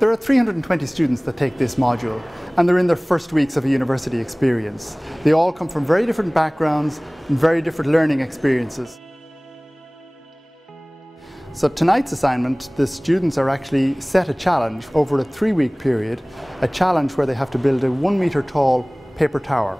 There are 320 students that take this module and they're in their first weeks of a university experience. They all come from very different backgrounds and very different learning experiences. So tonight's assignment, the students are actually set a challenge over a three-week period, a challenge where they have to build a one metre tall paper tower.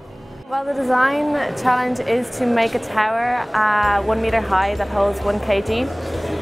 Well, the design challenge is to make a tower uh, one metre high that holds one kg.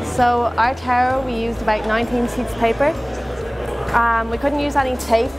So our tower, we used about 19 sheets of paper. Um, we couldn't use any tape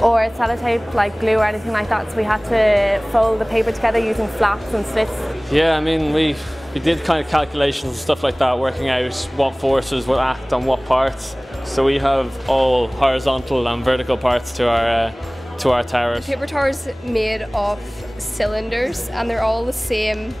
or sellotape like glue or anything like that, so we had to fold the paper together using flaps and slits. Yeah, I mean, we we did kind of calculations and stuff like that, working out what forces would act on what parts. So we have all horizontal and vertical parts to our uh, to our tower. The paper tower is made of cylinders and they're all the same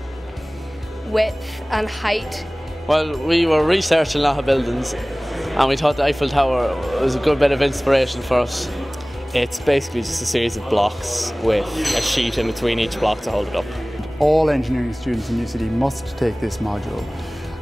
width and height. Well, we were researching a lot of buildings and we thought the Eiffel Tower was a good bit of inspiration for us. It's basically just a series of blocks with a sheet in between each block to hold it up all engineering students in UCD must take this module.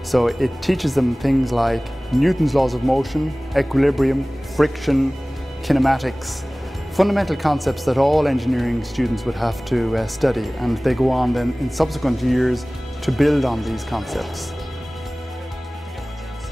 So it teaches them things like Newton's laws of motion, equilibrium, friction, kinematics, fundamental concepts that all engineering students would have to uh, study and they go on then in subsequent years to build on these concepts.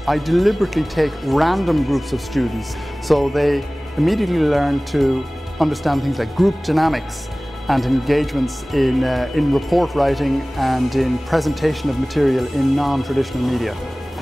I deliberately take random groups of students so they immediately learn to understand things like group dynamics, and engagements in, uh, in report writing and in presentation of material in non-traditional media.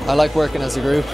I like working as a group.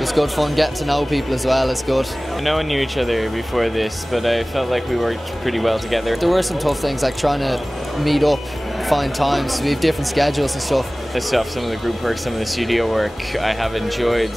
It's good fun getting to know people as well, it's good. No one knew each other before this, but I felt like we worked pretty well together. There were some tough things like trying to meet up, find times, we have different schedules and stuff. The stuff, some of the group work, some of the studio work I have enjoyed.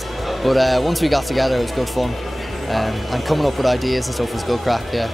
But uh, once we got together it was good fun. Um, and coming up with ideas and stuff was good crack, yeah.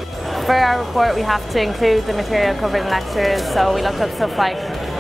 For our report we have to include the material covered in lectures, so we looked up stuff like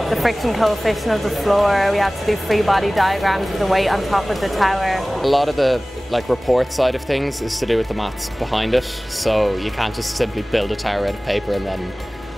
the friction coefficient of the floor, we had to do free body diagrams with the weight on top of the tower. A lot of the like report side of things is to do with the maths behind it, so you can't just simply build a tower out of paper and then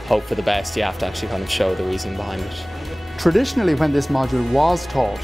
hope for the best, you have to actually kind of show the reason behind it. Traditionally when this module was taught,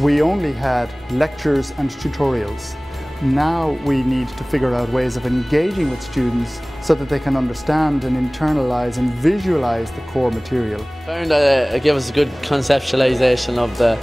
we only had lectures and tutorials. Now we need to figure out ways of engaging with students so that they can understand and internalise and visualise the core material. I found that it gave us a good conceptualisation of the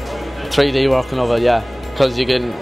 3D working of it, yeah, because you can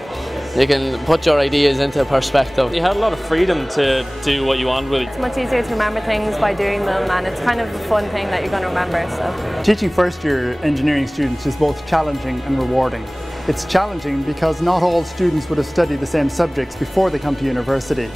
you can put your ideas into perspective. You had a lot of freedom to do what you want really. It's much easier to remember things by doing them and it's kind of a fun thing that you're going to remember. So. Teaching first year engineering students is both challenging and rewarding. It's challenging because not all students would have studied the same subjects before they come to university.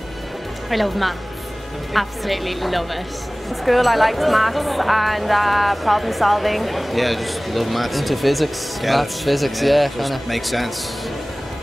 I love maths. Absolutely love it. In school I liked maths and uh, problem solving. Yeah, I just love maths. Into physics, yeah, maths, physics, yeah. yeah kinda. Makes sense.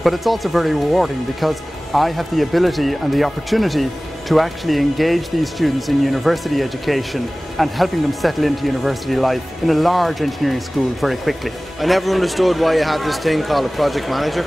But it's also very rewarding because I have the ability and the opportunity to actually engage these students in university education and helping them settle into university life in a large engineering school very quickly. I never understood why you had this thing called a project manager.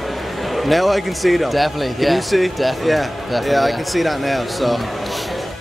Now I can see them. Definitely, can yeah. you see? Definitely. Yeah, definitely, yeah, I can see that now. So.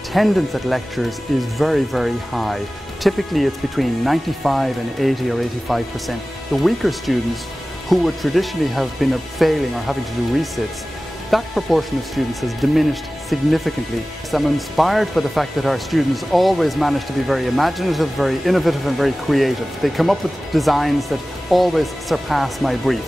Attendance at lectures is very, very high. Typically it's between 95 and 80 or 85%. The weaker students who would traditionally have been failing or having to do resits that proportion of students has diminished significantly. So I'm inspired by the fact that our students always manage to be very imaginative, very innovative and very creative. They come up with designs that always surpass my brief.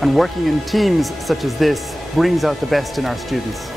And working in teams such as this brings out the best in our students.